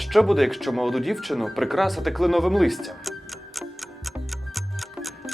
що буде, якщо молоду дівчину прикрасити кленовим листям?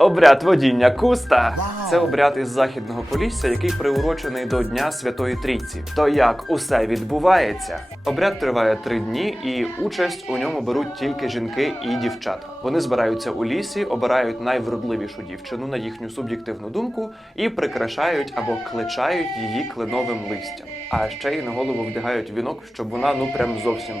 Обряд водіння куста це обряд із західного полісся, який приурочений до Дня Святої Трійці. То як усе відбувається? Обряд триває три дні, і участь у ньому беруть тільки жінки і дівчата. Вони збираються у лісі, обирають найвродливішу дівчину на їхню суб'єктивну думку і прикрашають або кличають її кленовим листям. А ще й на голову вдягають вінок, щоб вона ну прям зовсім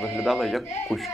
виглядала як кущ.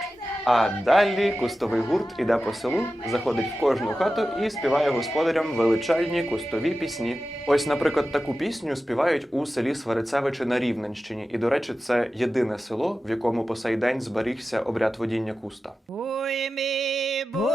А далі кустовий гурт іде по селу, заходить в кожну хату і співає господарям величальні кустові пісні. Ось, наприклад, таку пісню співають у селі Сварицевичі на Рівненщині. І, до речі, це єдине село, в якому по сей день зберігся обряд водіння куста. Ой, ми були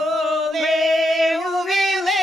у великому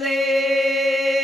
лисі,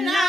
на